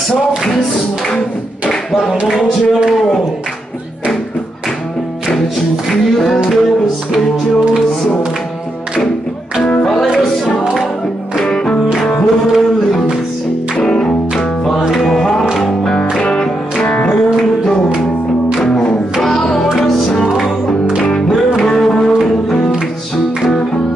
soft and slow by the Lord General.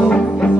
amor.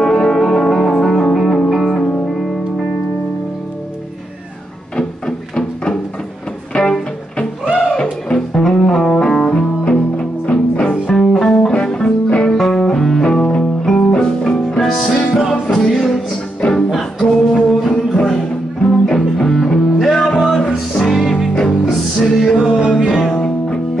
on fields of golden grain. Now see the city again.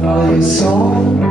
Follow your song.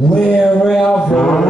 wherever